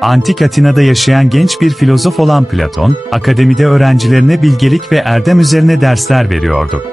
Antik Atina'da yaşayan genç bir filozof olan Platon, akademide öğrencilerine bilgelik ve erdem üzerine dersler veriyordu.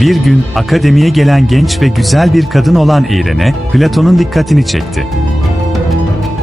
Bir gün, akademiye gelen genç ve güzel bir kadın olan Eirene, Platon'un dikkatini çekti.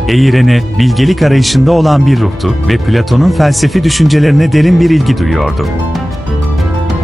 Eirene, bilgelik arayışında olan bir ruhtu ve Platon'un felsefi düşüncelerine derin bir ilgi duyuyordu.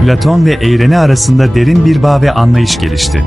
Platon ve Eirene arasında derin bir bağ ve anlayış gelişti.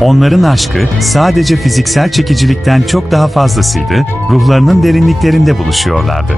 Onların aşkı, sadece fiziksel çekicilikten çok daha fazlasıydı, ruhlarının derinliklerinde buluşuyorlardı.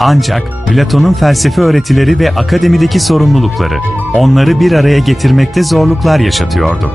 Ancak, Platon'un felsefe öğretileri ve akademideki sorumlulukları, onları bir araya getirmekte zorluklar yaşatıyordu.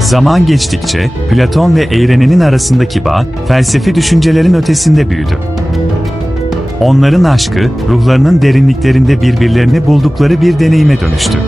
Zaman geçtikçe, Platon ve Eyrene'nin arasındaki bağ, felsefi düşüncelerin ötesinde büyüdü. Onların aşkı, ruhlarının derinliklerinde birbirlerini buldukları bir deneyime dönüştü.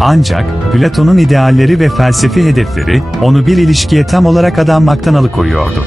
Ancak, Platon'un idealleri ve felsefi hedefleri, onu bir ilişkiye tam olarak adanmaktan alıkoyuyordu.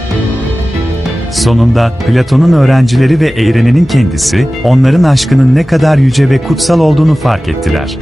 Sonunda, Platon'un öğrencileri ve Eyrene'nin kendisi, onların aşkının ne kadar yüce ve kutsal olduğunu fark ettiler.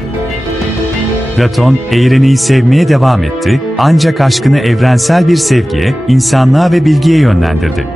Platon, Eyrene'yi sevmeye devam etti, ancak aşkını evrensel bir sevgiye, insanlığa ve bilgiye yönlendirdi.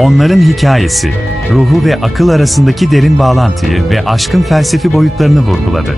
Onların hikayesi, ruhu ve akıl arasındaki derin bağlantıyı ve aşkın felsefi boyutlarını vurguladı.